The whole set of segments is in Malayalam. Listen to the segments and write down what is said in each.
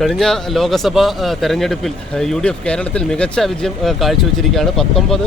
കഴിഞ്ഞ ലോകസഭാ തെരഞ്ഞെടുപ്പിൽ യു ഡി എഫ് കേരളത്തിൽ മികച്ച വിജയം കാഴ്ചവെച്ചിരിക്കുകയാണ്. പത്തൊമ്പത്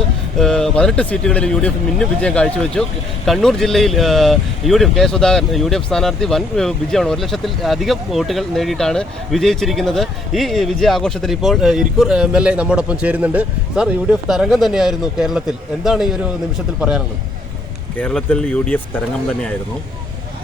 പതിനെട്ട് സീറ്റുകളിൽ യു ഡി എഫ് മിന്നും വിജയം കാഴ്ചവെച്ചു. കണ്ണൂർ ജില്ലയിൽ U D F K Sudhakaran U D F സ്ഥാനാർത്ഥി വൻ വിജയമാണ്. ഒരു ലക്ഷത്തിൽ അധികം വോട്ടുകൾ നേടിയിട്ടാണ് വിജയിച്ചിരിക്കുന്നത്. ഈ വിജയ ആഘോഷത്തിൽ ഇപ്പോൾ ഇരിക്കൂർ എം എൽ എ നമ്മോടൊപ്പം ചേരുന്നുണ്ട്. സാർ യു ഡി എഫ് തരംഗം തന്നെയായിരുന്നു കേരളത്തിൽ. എന്താണ് ഈ ഒരു നിമിഷത്തിൽ പറയാനുള്ളത്? കേരളത്തിൽ യു ഡി എഫ് തരംഗം തന്നെയായിരുന്നു.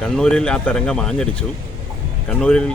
കണ്ണൂരിൽ ആ തരംഗം ആഞ്ഞടിച്ചു. കണ്ണൂരിൽ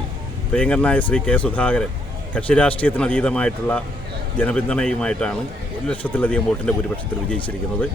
പ്രിയങ്കരനായ ശ്രീ കെ സുധാകരൻ കക്ഷി രാഷ്ട്രീയത്തിന് അതീതമായിട്ടുള്ള ജനപിന്തുണയുമായിട്ടാണ് ഒരു ലക്ഷത്തിലധികം വോട്ടിന്റെ ഭൂരിപക്ഷത്തിൽ വിജയിച്ചിരിക്കുന്നത്.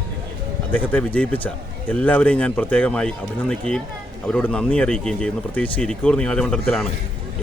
അദ്ദേഹത്തെ വിജയിപ്പിച്ച എല്ലാവരെയും ഞാൻ പ്രത്യേകമായി അഭിനന്ദിക്കുകയും അവരോട് നന്ദി അറിയിക്കുകയും ചെയ്യുന്നു. പ്രത്യേകിച്ച് ഇരിക്കൂർ നിയോജകമണ്ഡലത്തിലാണ്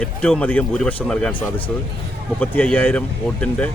ഏറ്റവും അധികം ഭൂരിപക്ഷം നൽകാൻ സാധിച്ചത്. മുപ്പത്തി അയ്യായിരം വോട്ടിന്റെ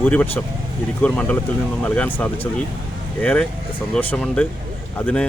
ഭൂരിപക്ഷം ഇരിക്കൂർ മണ്ഡലത്തിൽ നിന്നും നൽകാൻ സാധിച്ചതിൽ ഏറെ സന്തോഷമുണ്ട്. അതിന്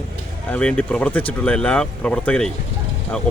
വേണ്ടി പ്രവർത്തിച്ചിട്ടുള്ള എല്ലാ പ്രവർത്തകരെയും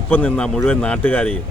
ഒപ്പം നിന്ന മുഴുവൻ നാട്ടുകാരെയും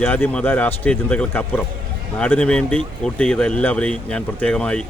ജാതി മത രാഷ്ട്രീയ ചിന്തകൾക്കപ്പുറം നാടിനു വേണ്ടി വോട്ട് ചെയ്ത എല്ലാവരെയും ഞാൻ പ്രത്യേകമായി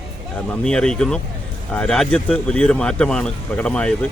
നന്ദി അറിയിക്കുന്നു. രാജ്യത്ത് വലിയൊരു മാറ്റമാണ് പ്രകടമായത്.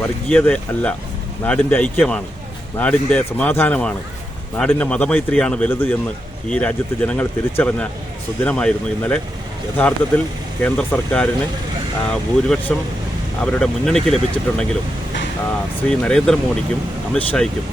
വർഗീയത അല്ല നാടിന്റെ ഐക്യമാണ് നാടിന്റെ സമാധാനമാണ് നാടിന്റെ മതമൈത്രിയാണ് വലുത് എന്ന് ഈ രാജ്യത്ത് ജനങ്ങൾ തിരിച്ചറിഞ്ഞ സുദിനമായിരുന്നു ഇന്നലെ. യഥാർത്ഥത്തിൽ കേന്ദ്ര സർക്കാരിന് ഭൂരിപക്ഷം അവരുടെ മുന്നണിക്ക് ലഭിച്ചിട്ടുണ്ടെങ്കിലും ശ്രീ നരേന്ദ്രമോദിക്കും അമിത്ഷായ്ക്കും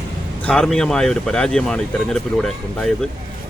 ധാർമ്മികമായ ഒരു പരാജയമാണ് ഈ തെരഞ്ഞെടുപ്പിലൂടെ ഉണ്ടായത്.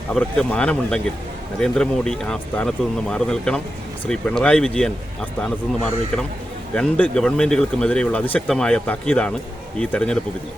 അവർക്ക് മാനമുണ്ടെങ്കിൽ നരേന്ദ്രമോദി ആ സ്ഥാനത്ത് നിന്ന് മാറി നിൽക്കണം. ശ്രീ പിണറായി വിജയൻ ആ സ്ഥാനത്ത് നിന്ന് മാറി നിൽക്കണം. രണ്ട് ഗവൺമെന്റുകൾക്കുമെതിരെയുള്ള അതിശക്തമായ താക്കീതാണ് ഈ തെരഞ്ഞെടുപ്പ് വിധി.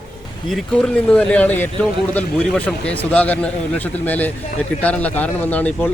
ഇരിക്കൂറിൽ നിന്ന് തന്നെയാണ് ഏറ്റവും കൂടുതൽ ഭൂരിപക്ഷം കെ സുധാകരന് ഒരു ലക്ഷത്തിൽ മേലെ കിട്ടാനുള്ള കാരണമെന്നാണ് ഇപ്പോൾ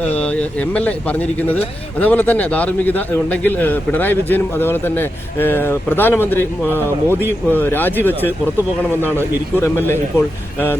എം എൽ എ പറഞ്ഞിരിക്കുന്നത്. അതേപോലെ തന്നെ ധാർമ്മികത ഉണ്ടെങ്കിൽ പിണറായി വിജയനും അതുപോലെ തന്നെ പ്രധാനമന്ത്രി മോദിയും രാജിവെച്ച് പുറത്തു പോകണമെന്നാണ് ഇരിക്കൂർ എം എൽ എ ഇപ്പോൾ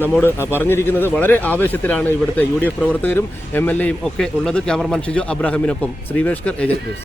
നമ്മോട് പറഞ്ഞിരിക്കുന്നത്. വളരെ ആവേശത്തിലാണ് ഇവിടുത്തെ യു ഡി എഫ് പ്രവർത്തകരും എം എൽ എയും ഒക്കെ ഉള്ളത്. ക്യാമറമാൻ ഷിജു അബ്രാഹിമിനൊപ്പം ശ്രീവേഷ്കർ ന്യൂസ്.